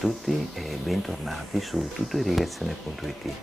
tutti e bentornati su tuttoirrigazione.it.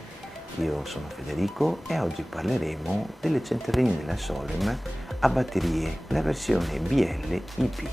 Io sono Federico e oggi parleremo delle centraline della Solem a batterie, la versione BL IP.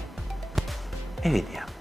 E vediamo.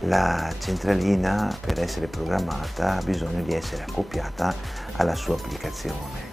La centralina per essere programmata ha bisogno di essere accoppiata alla sua applicazione,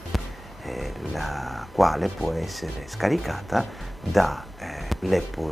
eh, la quale può essere scaricata da eh,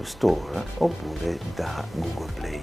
Store oppure da Google Play.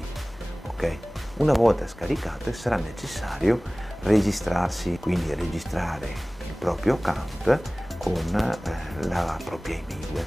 Okay? Una volta scaricate sarà necessario registrarsi, quindi registrare il proprio account con eh, la propria email.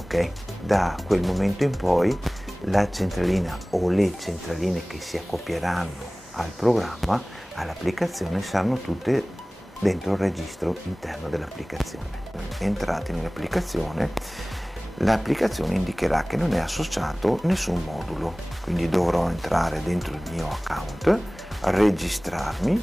Okay? Da quel momento in poi la centralina o le centraline che si accoppieranno al programma, all'applicazione, saranno tutte dentro il registro interno dell'applicazione. Entrati nell'applicazione l'applicazione indicherà che non è associato nessun modulo, quindi dovrò entrare dentro il mio account, registrarmi,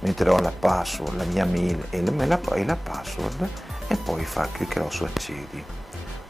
metterò la password, la mia mail e la, e la password e poi fa, cliccherò su accedi.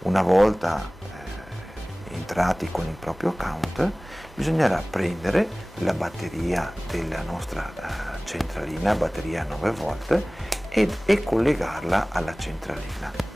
Una volta eh, entrati con il proprio account bisognerà prendere la batteria della nostra eh, centralina, batteria 9 volt ed, e collegarla alla centralina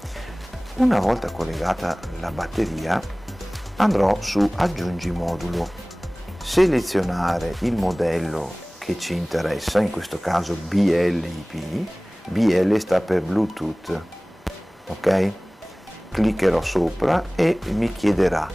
una volta collegata la batteria andrò su aggiungi modulo, selezionare il modello che ci interessa, in questo caso BLIP, BL sta per Bluetooth, ok? Cliccherò sopra e mi chiederà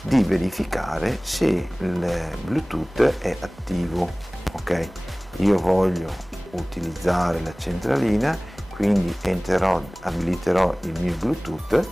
di verificare se il Bluetooth è attivo, ok? Io voglio utilizzare la centralina quindi entrerò, abiliterò il mio bluetooth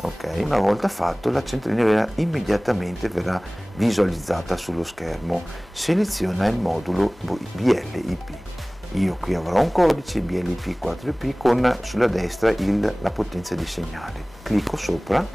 ok? Una volta fatto la centralina immediatamente verrà visualizzata sullo schermo. Seleziona il modulo BLIP io qui avrò un codice BLIP 4IP con sulla destra il, la potenza di segnale. Clicco sopra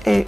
e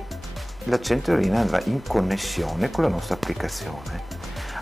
la centralina andrà in connessione con la nostra applicazione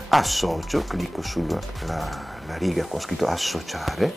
associo clicco sulla la riga con scritto associare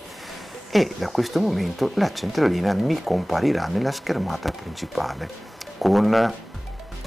e da questo momento la centralina mi comparirà nella schermata principale con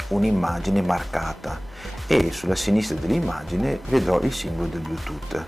un'immagine marcata e sulla sinistra dell'immagine vedrò il simbolo del Bluetooth.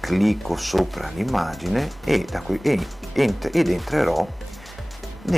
Clicco sopra l'immagine ed entrerò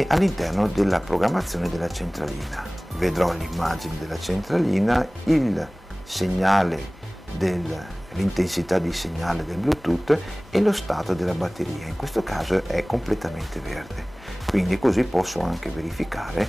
all'interno della programmazione della centralina. Vedrò l'immagine della centralina, il segnale del l'intensità di segnale del Bluetooth e lo stato della batteria, in questo caso è completamente verde, quindi così posso anche verificare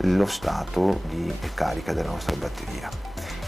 lo stato di carica della nostra batteria.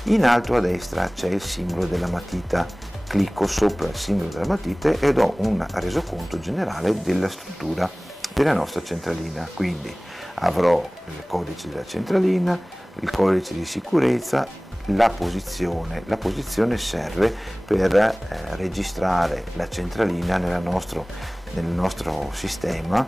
In alto a destra c'è il simbolo della matita, clicco sopra il simbolo della matita ed ho un resoconto generale della struttura della nostra centralina, quindi avrò il codice della centralina, il codice di sicurezza, la posizione. La posizione serve per eh, registrare la centralina nostro, nel nostro sistema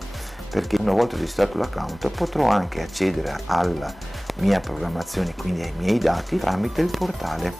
perché una volta registrato l'account potrò anche accedere alla mia programmazione, quindi ai miei dati, tramite il portale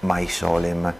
MySolem.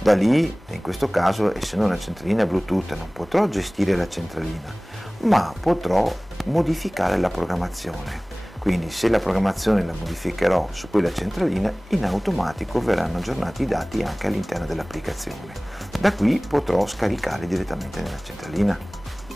Da lì, in questo caso, essendo una centralina Bluetooth, non potrò gestire la centralina, ma potrò modificare la programmazione quindi se la programmazione la modificherò su quella centralina, in automatico verranno aggiornati i dati anche all'interno dell'applicazione. Da qui potrò scaricare direttamente nella centralina.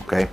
Okay?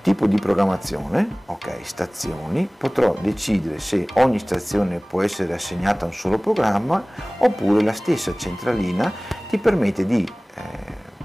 Tipo di programmazione, ok, stazioni, potrò decidere se ogni stazione può essere assegnata a un solo programma oppure la stessa centralina ti permette di eh,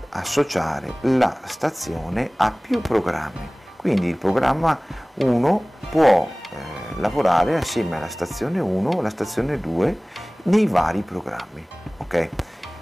associare la stazione a più programmi quindi il programma 1 può eh, lavorare assieme alla stazione 1 alla stazione 2 nei vari programmi, ok?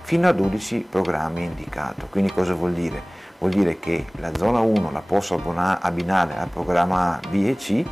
Fino a 12 programmi indicato. Quindi cosa vuol dire? Vuol dire che la zona 1 la posso abbinare al programma A, B e C,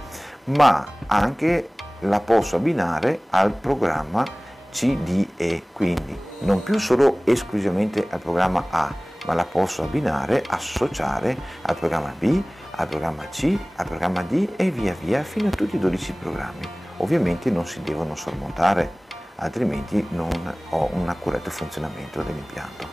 ma anche la posso abbinare al programma C, D, E, quindi non più solo esclusivamente al programma A, ma la posso abbinare, associare al programma B, al programma C, al programma D e via via fino a tutti i 12 programmi. Ovviamente non si devono sormontare, altrimenti non ho un accurato funzionamento dell'impianto.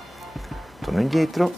Torno indietro,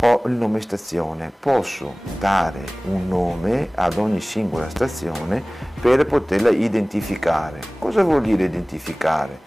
ho il nome stazione, posso dare un nome ad ogni singola stazione per poterla identificare. Cosa vuol dire identificare?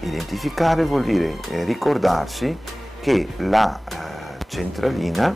Identificare vuol dire eh, ricordarsi che la eh, centralina,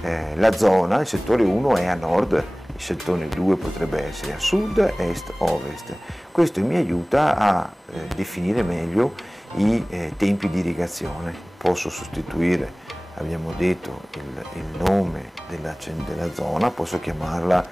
eh, la zona, il settore 1 è a nord, il settore 2 potrebbe essere a sud, est, ovest. Questo mi aiuta a eh, definire meglio i eh, tempi di irrigazione. Posso sostituire abbiamo detto il, il nome della, della, zona, posso chiamarla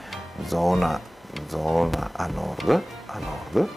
zona, zona a nord, a nord,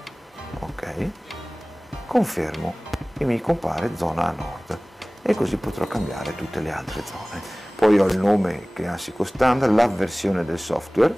ok, confermo e mi compare zona a nord e così potrò cambiare tutte le altre zone. Poi ho il nome classico standard, la versione del software,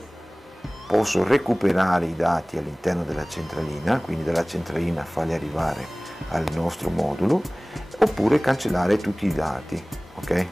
posso recuperare i dati all'interno della centralina, quindi dalla centralina farli arrivare al nostro modulo, oppure cancellare tutti i dati ok?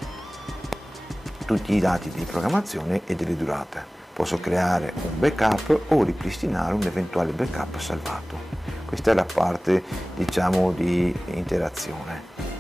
Tutti i dati di programmazione e delle durate. Posso creare un backup o ripristinare un eventuale backup salvato. Questa è la parte diciamo di interazione.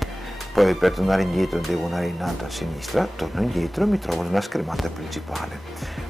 Poi per tornare indietro devo andare in alto a sinistra, torno indietro e mi trovo nella schermata principale.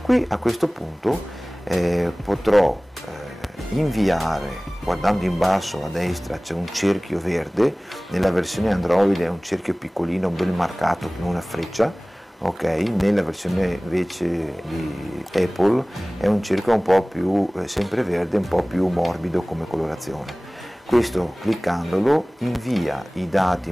Qui a questo punto eh, potrò eh, inviare guardando in basso a destra c'è un cerchio verde, nella versione Android è un cerchio piccolino, ben marcato con una freccia, ok? Nella versione invece di Apple è un cerchio un po' più eh, sempreverde, un po' più morbido come colorazione. Questo cliccandolo invia i dati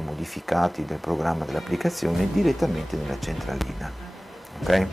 modificati del programma dell'applicazione direttamente nella centralina. Okay?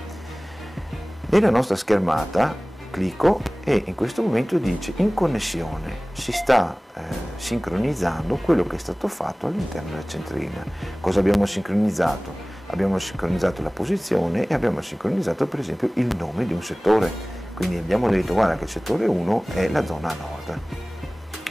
Nella nostra schermata clicco e in questo momento dice in connessione si sta eh, sincronizzando quello che è stato fatto all'interno della centralina. Cosa abbiamo sincronizzato? Abbiamo sincronizzato la posizione e abbiamo sincronizzato per esempio il nome di un settore. Quindi abbiamo detto guarda che il settore 1 è la zona nord.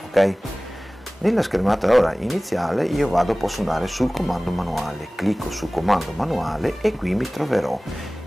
Ok? Nella schermata ora iniziale io vado, posso andare sul comando manuale, clicco sul comando manuale e qui mi troverò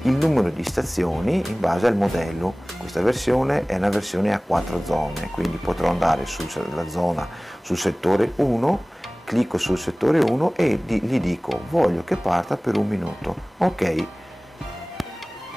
il numero di stazioni in base al modello. Questa versione è una versione a quattro zone, quindi potrò andare sulla zona, sul settore 1, clicco sul settore 1 e gli dico voglio che parta per un minuto. Ok,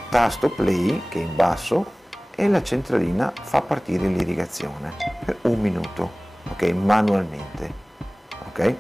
tasto play che è in basso e la centralina fa partire l'irrigazione per un minuto ok? Manualmente ok?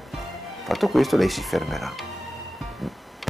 Fatto questo lei si fermerà.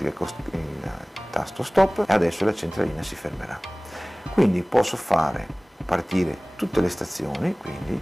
Il tasto stop e adesso la centralina si fermerà. Quindi posso fare partire tutte le stazioni quindi,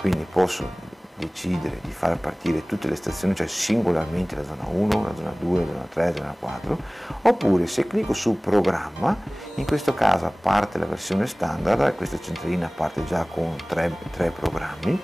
quindi posso decidere di far partire tutte le stazioni, cioè singolarmente la zona 1, la zona 2, la zona 3, la zona 4, oppure se clicco su programma, in questo caso parte la versione standard, questa centralina parte già con tre, tre programmi,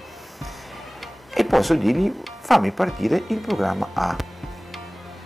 e posso dirgli fammi partire il programma A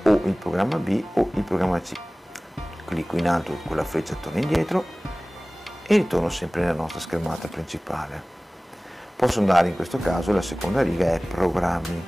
o il programma B o il programma C. Clicco in alto con la freccia torno indietro e ritorno sempre nella nostra schermata principale. Posso andare in questo caso, la seconda riga è programmi.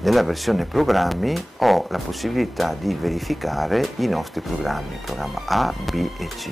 Nella versione programmi ho la possibilità di verificare i nostri programmi, programma A, B e C.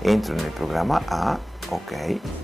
Entro nel programma A, ok,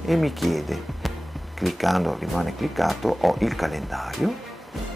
e mi chiede cliccando rimane cliccato ho il calendario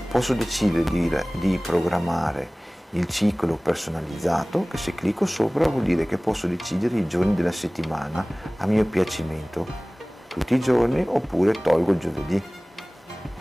posso decidere di, di programmare il ciclo personalizzato che se clicco sopra vuol dire che posso decidere i giorni della settimana a mio piacimento tutti i giorni oppure tolgo il giovedì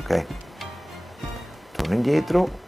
ok torno indietro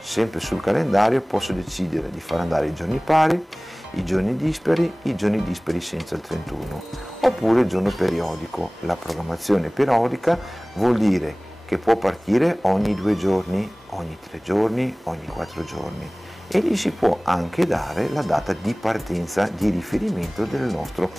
sempre sul calendario posso decidere di far andare i giorni pari i giorni dispari, i giorni dispari senza il 31, oppure il giorno periodico. La programmazione periodica vuol dire che può partire ogni due giorni, ogni tre giorni, ogni quattro giorni e gli si può anche dare la data di partenza di riferimento del nostro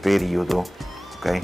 periodo. Okay?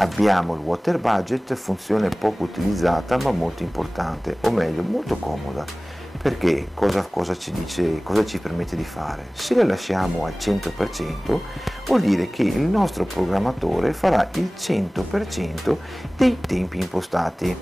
Abbiamo il water budget, funzione poco utilizzata ma molto importante, o meglio molto comoda perché cosa, cosa, ci dice, cosa ci permette di fare? Se la lasciamo al 100% vuol dire che il nostro programmatore farà il 100% dei tempi impostati.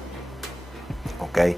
Ok?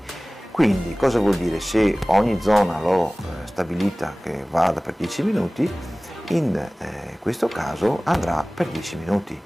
Quindi cosa vuol dire? Se ogni zona l'ho eh, stabilita che vada per 10 minuti, in eh, questo caso andrà per 10 minuti.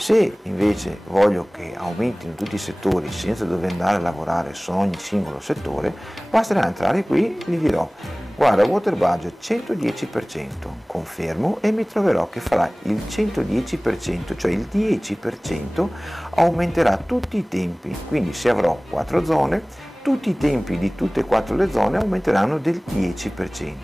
Se invece voglio che aumentino tutti i settori senza dover andare a lavorare su ogni singolo settore, basterà entrare qui e gli dirò guarda water budget 110%, confermo e mi troverò che farà il 110%, cioè il 10% aumenterà tutti i tempi, quindi se avrò 4 zone, tutti i tempi di tutte e quattro le zone aumenteranno del 10%.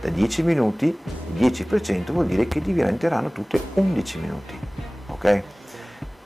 Da 10 minuti, il 10% vuol dire che diventeranno tutte 11 minuti. ok?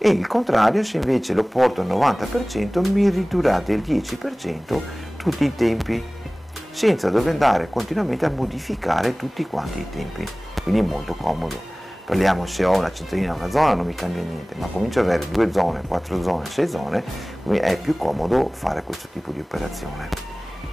E il contrario se invece lo porto al 90% mi ridurrà del 10% tutti i tempi senza dover andare continuamente a modificare tutti quanti i tempi. Quindi è molto comodo. Parliamo se ho una centralina una zona non mi cambia niente ma comincio ad avere due zone, quattro zone, sei zone quindi è più comodo fare questo tipo di operazione.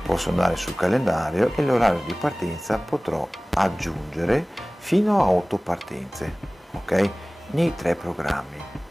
Posso andare sul calendario e l'orario di partenza potrò aggiungere fino a 8 partenze ok? Nei tre programmi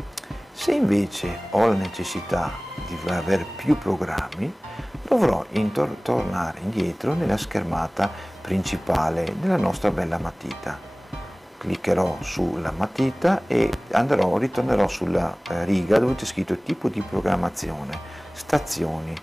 se invece ho la necessità di avere più programmi, dovrò tornare indietro nella schermata principale della nostra bella matita. Cliccherò sulla matita e andrò, ritornerò sulla eh, riga dove c'è scritto tipo di programmazione, stazioni.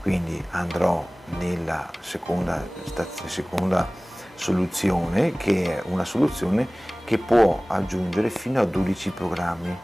Quindi andrò nella seconda, seconda soluzione che è una soluzione che può aggiungere fino a 12 programmi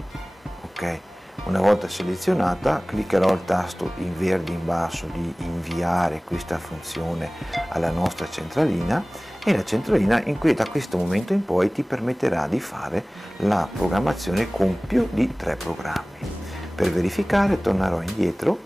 ok una volta selezionata cliccherò il tasto in verde in basso di inviare questa funzione alla nostra centralina e la centralina in cui da questo momento in poi ti permetterà di fare la programmazione con più di tre programmi. Per verificare tornerò indietro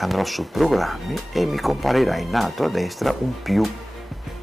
andrò su programmi e mi comparirà in alto a destra un più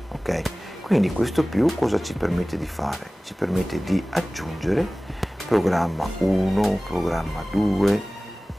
ok? Quindi questo più cosa ci permette di fare? Ci permette di aggiungere programma 1, programma 2,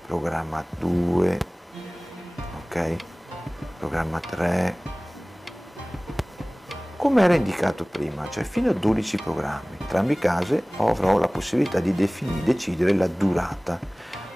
programma 2, ok, programma 3, come era indicato prima, cioè fino a 12 programmi. In entrambi i casi avrò la possibilità di definire, decidere la durata,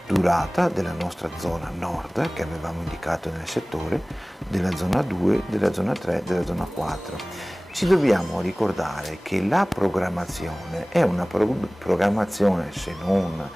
durata della nostra zona nord che avevamo indicato nel settore, della zona 2, della zona 3, della zona 4 ci dobbiamo ricordare che la programmazione è una programmazione se non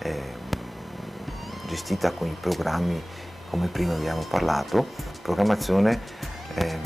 eh, gestita con i programmi come prima abbiamo parlato, programmazione eh,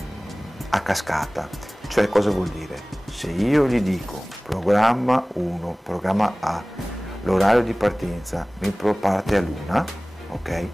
a cascata, cioè cosa vuol dire? Se io gli dico programma 1, programma A, l'orario di partenza mi parte a luna, ok?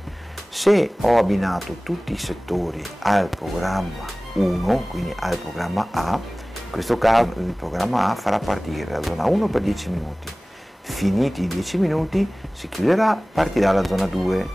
Se ho abbinato tutti i settori al programma 1, quindi al programma A, in questo caso il programma A farà partire la zona 1 per 10 minuti, finiti i 10 minuti si chiuderà, partirà la zona 2,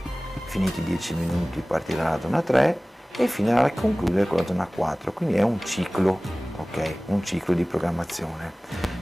finiti i 10 minuti partirà la zona 3 e finirà a concludere con la zona 4, quindi è un ciclo, ok? Un ciclo di programmazione.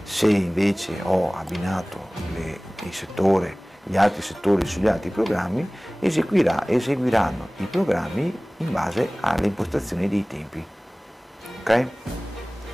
Se invece ho abbinato le, il settore gli altri settori sugli altri programmi, eseguiranno i programmi in base alle impostazioni dei tempi. Okay?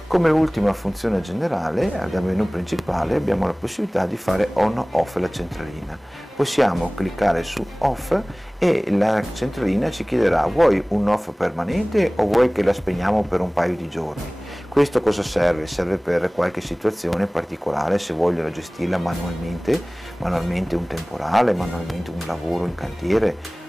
Come ultima funzione generale, al menu principale abbiamo la possibilità di fare on-off la centralina. Possiamo cliccare su off e la centralina ci chiederà vuoi un off permanente o vuoi che la spegniamo per un paio di giorni. Questo cosa serve? Serve per qualche situazione particolare se voglio gestirla manualmente, manualmente un temporale, manualmente un lavoro in cantiere,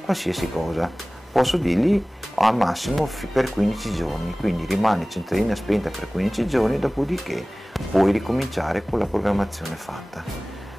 qualsiasi cosa. Posso dirgli al massimo per 15 giorni, quindi rimane centralina spenta per 15 giorni, dopodiché puoi ricominciare con la programmazione fatta.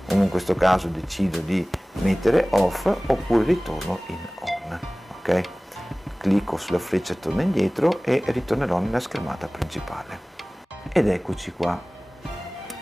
in questo caso decido di mettere off oppure ritorno in on. Okay? Clicco sulla freccia torna indietro e ritornerò nella schermata principale. Ed eccoci qua.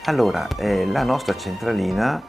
Allora, eh, la nostra centralina,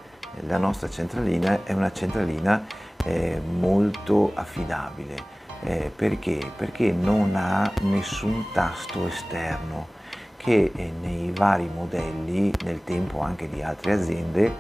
la nostra centralina è una centralina eh, molto affidabile eh, perché? Perché non ha nessun tasto esterno che eh, nei vari modelli, nel tempo anche di altre aziende,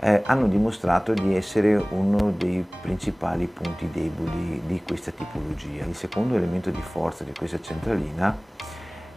eh, hanno dimostrato di essere uno dei principali punti deboli di questa tipologia. Il secondo elemento di forza di questa centralina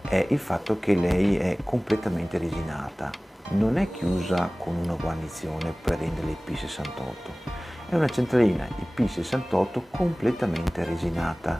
è il fatto che lei è completamente resinata, non è chiusa con una guarnizione per rendere il P68 è una centralina IP68 completamente resinata.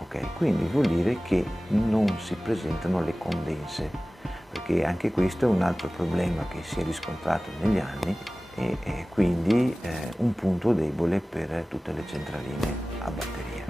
Okay? Quindi vuol dire che non si presentano le condense. perché anche questo è un altro problema che si è riscontrato negli anni e, e quindi eh, un punto debole per tutte le centraline a batteria.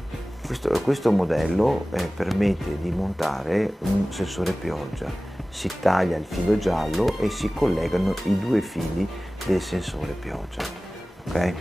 Questo, questo modello eh, permette di montare un sensore pioggia, si taglia il filo giallo e si collegano i due fili del sensore pioggia. Okay?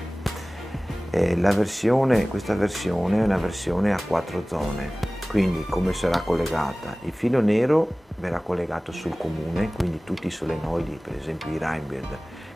Eh, versione, questa versione è una versione a quattro zone, quindi come sarà collegata? Il filo nero verrà collegato sul comune, quindi tutti i solenoidi, per esempio i Rheinberg,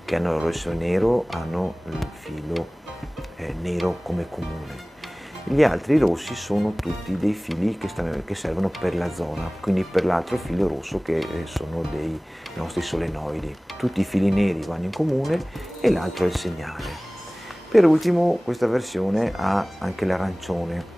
che hanno il rosso e nero, hanno il filo eh, nero come comune. Gli altri rossi sono tutti dei fili che, stanno, che servono per la zona, quindi per l'altro filo rosso che eh, sono dei nostri solenoidi. Tutti i fili neri vanno in comune e l'altro è il segnale. Per ultimo questa versione ha anche l'arancione.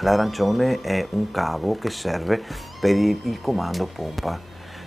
L'arancione è un cavo che serve per il comando pompa,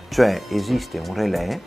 cioè esiste un relè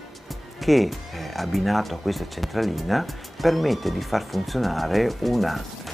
che eh, abbinato a questa centralina permette di far funzionare una eh,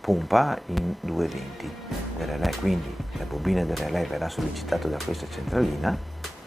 pompa in due venti del relè, quindi la bobina del relè verrà sollecitata da questa centralina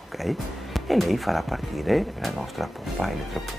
okay, e lei farà partire la nostra pompa elettropompa.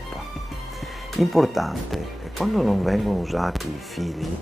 Importante, quando non vengono usati i fili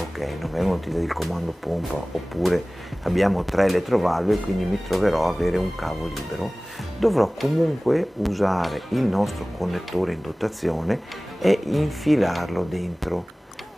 ok, non vengono utilizzati il comando pompa oppure abbiamo tre elettrovalve quindi mi troverò a avere un cavo libero, dovrò comunque usare il nostro connettore in dotazione e infilarlo dentro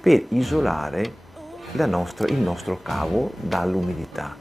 per isolare nostra, il nostro cavo dall'umidità.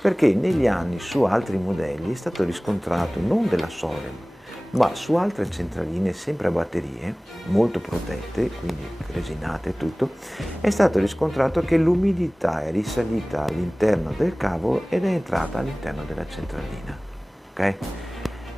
Perché negli anni su altri modelli è stato riscontrato non della Sorem ma su altre centraline sempre a batterie, molto protette, quindi resinate e tutto, è stato riscontrato che l'umidità è risalita all'interno del cavo ed è entrata all'interno della centralina. Okay?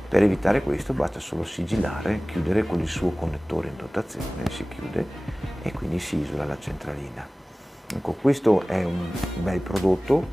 Per evitare questo basta solo sigillare, chiudere con il suo connettore in dotazione, si chiude e quindi si isola la centralina. Ecco, questo è un bel prodotto,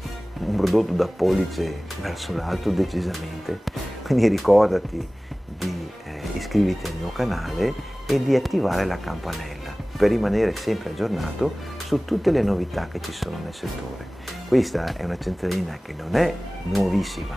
un prodotto da pollice verso l'alto decisamente, quindi ricordati di eh, iscriverti al mio canale e di attivare la campanella per rimanere sempre aggiornato su tutte le novità che ci sono nel settore. Questa è una centralina che non è nuovissima,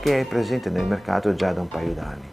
che è presente nel mercato già da un paio d'anni,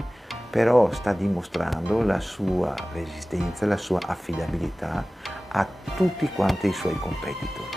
però sta dimostrando la sua resistenza, la sua affidabilità a tutti quanti i suoi competitor.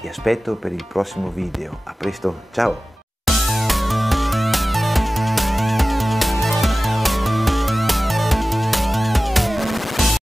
Ti aspetto per il prossimo video, a presto, ciao!